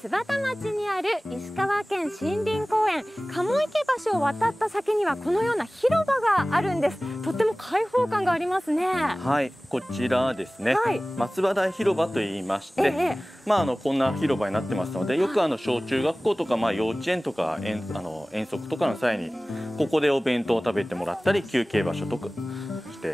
津幡町にある石川県森林公園。鴨池橋を渡った先にはこのような広場があるんです。とっても開放感がありますね。はいこちらですね、はい、松葉台広場と言いまして、ええ、まああのこんな広場になってますのでよくあの小中学校とかまあ幼稚園とか遠あの遠足とかの際にここでお弁当を食べてもらったり休憩場所とかし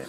て、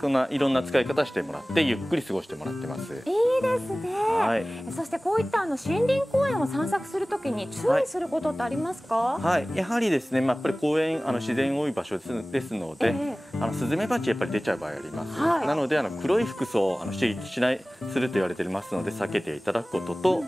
そんないろんな使い方してもらってゆっくり過ごしてもらってます。いいですね。はい、そしてこういったあの森林公園を散策するときに注意することってありますか？はい、はい、やはりですね、まあ、やっぱり公園あの自然多い場所ですですので、えー、あのスズメバチやっぱり出ちゃう場合あります。はい、なのであの黒い服装あの刺激しないすると言われてますので避けていただくことと、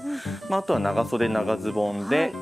まああとは長袖長ズボンで。はい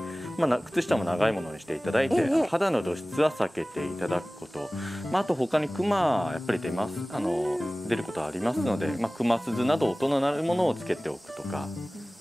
まあ、靴下も長いものにしていただいて、ええ、肌の露出は避けていただくこと、まあ、あと他にクマやっぱり出ますあの出ることはありますので、まあ、クマ鈴など音の鳴るものをつけておくとか、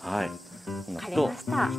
はい、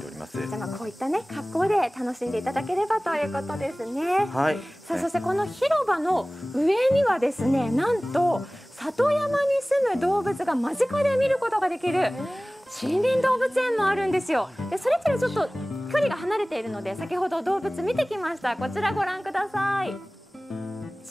ります。じゃあこういったね格好で楽しんでいただければということですね。はい。さあそしてこの広場の上にはですねなんと里山に住む動物が間近で見ることができる森林動物園もあるんですよ。でそれぞれちょっと距離が離れているので先ほど動物見てきました。こちらご覧ください。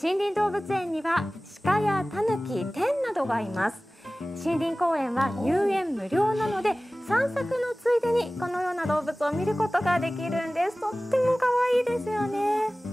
森林動物園には鹿やタヌキ、テンなどがいます。森林公園は入園無料なので散策のついでにこのような動物を見ることができるんです。とっても可愛いですよね。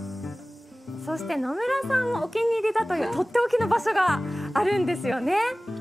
そして野村さんもお気に入りだというとっておきの場所があるんですよね。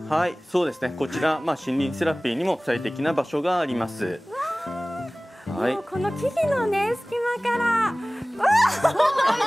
はいそうですね。こちらまあ森林セラピーにも最適な場所がありますはい、この木々のね隙間から。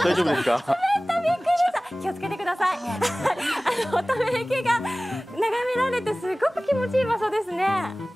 大丈夫ですか？気をつけてください。あの乙女池が眺められてすごく気持ちいい場所ですね。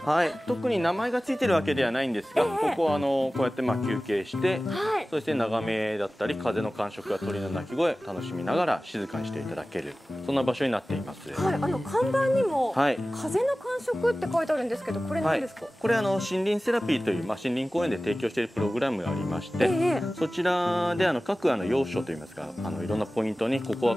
はい。特に名前がついてるわけではないんですが、えー、ここはあのこうやってまあ休憩して、はい、そして眺めだったり風の感触や鳥の鳴き声楽しみながら静かにしていただける。そんな場所になっています。はい。あの看板にも、はい、風の感触って書いてあるんですけどこれ何ですか、はい、これあの森林セラピーというまあ森林公園で提供しているプログラムがありまして、えー、そちらであの各あの要所といいますかあのいろんなポイントにここは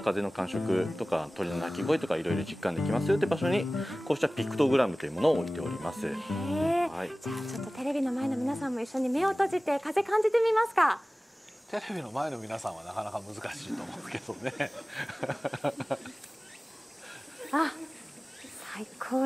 風の感触とか鳥の鳴き声とかいろいろ実感できますよという場所にこうしたピクトグラムというものを置いております。はい、じゃあちょっとテレビの前の皆さんも一緒に目を閉じて風感じてみますか？テレビの前の皆さんはなかなか難しいと思うけどね。あ、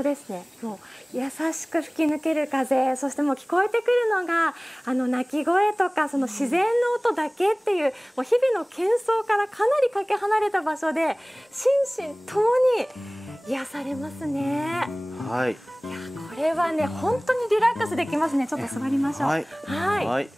ですね。もう優しく吹き抜ける風、そしてもう聞こえてくるのがあの鳴き声とかその自然の音だけっていうもう日々の喧騒からかなりかけ離れた場所で心身ともに。癒されますね。はい。いやこれはね本当にリラックスできますね。ちょっと座りましょう。はい。はい。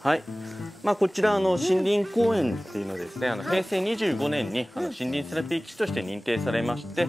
はい。はいまあ、こちらあの森林公園っていうのですね、あの平成25年にあの森林セラピー基地として認定されまして、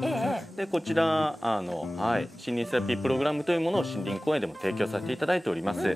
でこちらあの、はい、森林セラピープログラムというものを森林公園でも提供させていただいております。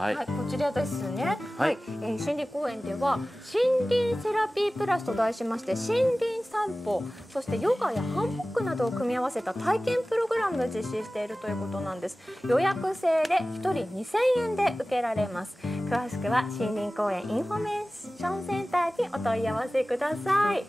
はい、はい、こちらですね。はい、はい、えー、森林公園では森林セラピープラスと題しまして森林散歩、そしてヨガやハンモックなどを組み合わせた体験プログラムを実施しているということなんです。予約制で1人2000円で受けられます。詳しくは森林公園インフォメーションセンターにお問い合わせください。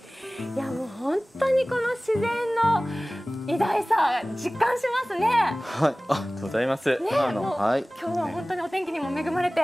いやもう本当にこの自然の偉大さ実感しますね。はい、ありがとうございます。ね、あのはい、今日は本当にお天気にも恵まれて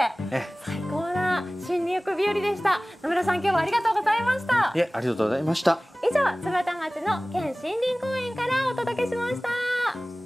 最高な新入浴日和でした。野村さん今日はありがとうございました。いえ、ありがとうございました。以上、津幡町の県森林公園からお届けしました。